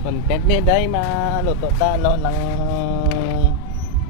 content ni day maluto ta ano ng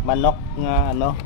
manok nga ano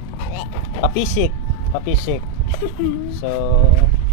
papisik papisik. So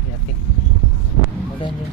yati wala yun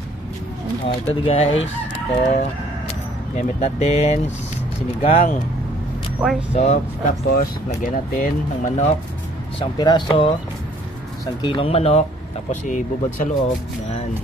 oh, ito di guys ito gamit natin sinigang. So tapos lagyan natin ng manok isang piraso isang kilong manok tapos ibubad sa loob yan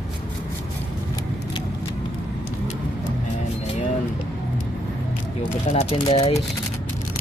Iubos na natin guys.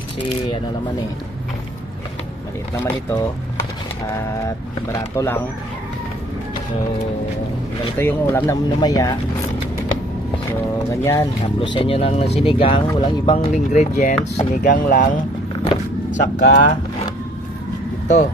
Kasi ano naman eh. Maliit naman ito. At barato lang. So, ganito yung ulam na namaya. So, ganyan. Haplusin nyo ng sinigang. Walang ibang ingredients. Sinigang lang. Saka, ito.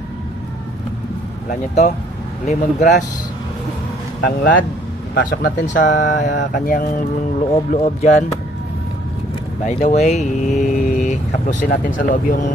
Alam nyo to? Lemongrass. Tanglad pasok natin sa uh, kanyang loob-loob dyan by the way i-haplusin natin sa loob yung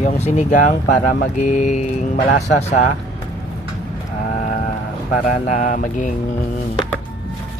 yung sinigang para maging malasa sa ah, para na maging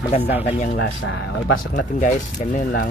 maganda ang kanyang lasa. O pasok natin guys. Ganun lang.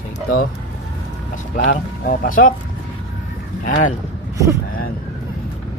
So ito. Pasok lang. O pasok! Yan. Yan.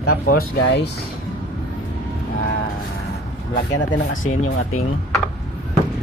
Tapos guys Ah, lagyan natin ng asin yung ating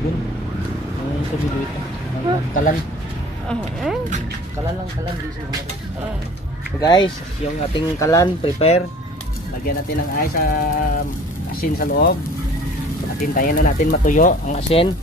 yun. Yung sa video ito Ang kalan? Uh, kalan lang kalan di sa so guys yung ating kalan prepare. Lagyan natin ng ice sa asin sa loob. At hintayin na natin matuyo ang asin.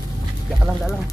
Daka lang daka lang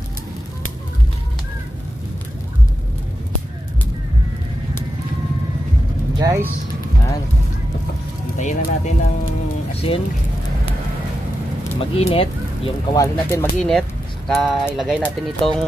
guys yan hintayin na natin ng asin. Mag-init yung kawali natin mag-init saka ilagay natin itong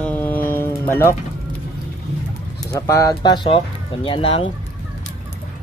manok. So sa pagpasok ganyan lang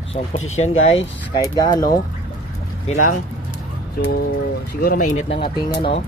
so ang posisyon guys kahit gaano okay lang. So siguro mainit ng ating ano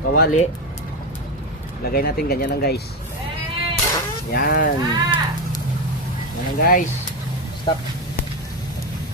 kawali. Lagay natin ganyan lang guys. Yan yan lang guys. Stop.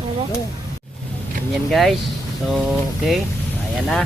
Ano? Ganyan guys. So, okay. Ayan na.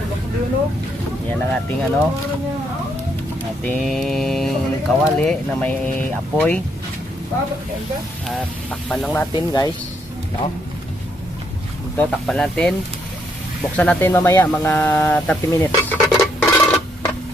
Ayan ang ating ano. Ating kawali na may apoy. At takpan lang natin guys. No? Ito, takpan natin. Buksan natin mamaya mga 30 minutes.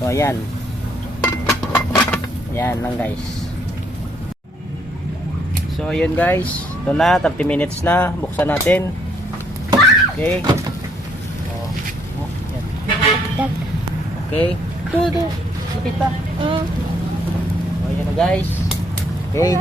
So, ayan. Ayan lang guys. So, ayun guys. Ito na, 30 minutes na. Buksan natin. Okay. Oh. Oh. Dag. Okay. Dudu. Lapit pa. Mm. Oh, yan na guys. Okay.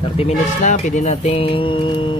30 minutes na. Pwede nating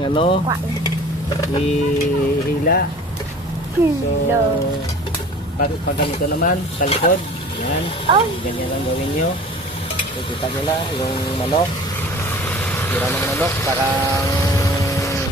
ano, ihila. So, pag, pag ganito naman, sa likod. Yan. Ganyan lang gawin nyo. So, kita nyo na yung manok. Tira ng manok. Parang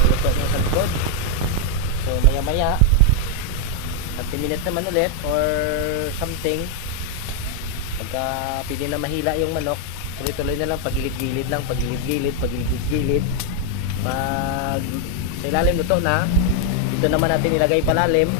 luto na sa likod. So, maya maya 30 minutes naman ulit or something. Pagka pwede na mahila yung manok, tuloy-tuloy na lang, pagilid-gilid lang, pagilid-gilid, pagilid-gilid. Pag sa ilalim luto na, dito naman natin ilagay palalim.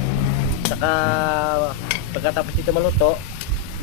Saka pagkatapos dito maluto,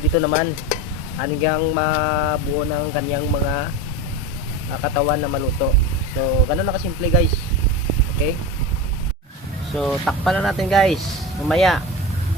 dito naman hanggang mabuo ng kanyang mga ah, katawan na maluto. So, ganun lang kasimple guys. Okay? So, takpan na natin guys. Mamaya,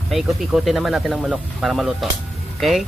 paikot-ikotin naman natin ang manok para maluto. Okay?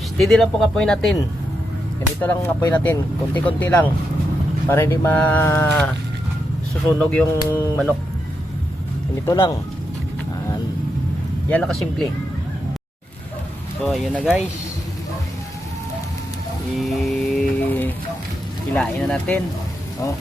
Steady lang po apoy natin. Ganito lang ang apoy natin. Kunti-kunti lang. Para hindi ma susunog yung manok. Ganito lang. Yan. Yan lang kasimple. So, ayun na guys. I hilain na natin. Oh.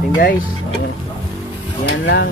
Natin guys. Oh. Yan lang.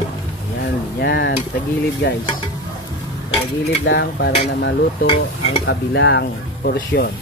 Yan, yan. Sa gilid guys. Sa gilid lang para na maluto ang kabilang porsyon.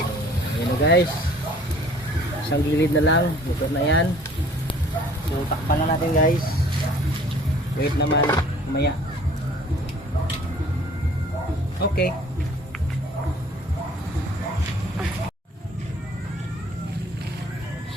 Oh, Ayan guys. Isang gilid na lang. Ito na yan. So, takpan na natin guys. Wait naman. Kumaya. Okay.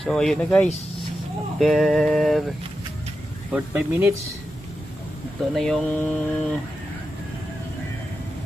So ayun na guys. After 45 minutes. Ito na yung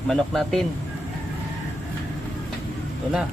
manok natin. Ito na.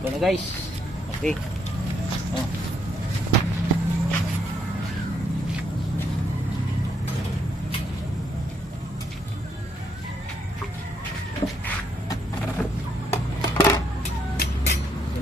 Ito na guys. Okay. Oh.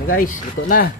Guys. Ito na.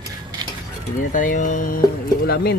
Hindi na tayo yung iulamin.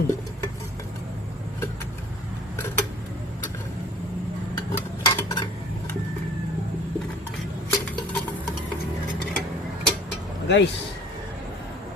guys.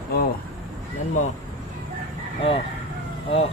Oh yan mo. Oh oh.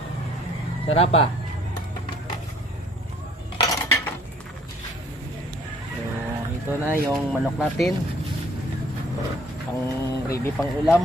Sarap ah. So ito na yung manok natin. Pang ready pang ulam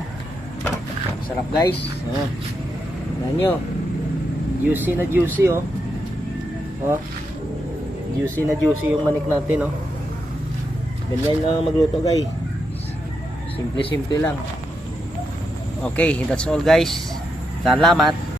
sarap guys. Oh. Yan nyo. Juicy na juicy oh. Oh. Juicy na juicy yung manik natin oh. Ganyan lang magluto guys. Simple-simple lang. Okay, that's all guys. Salamat.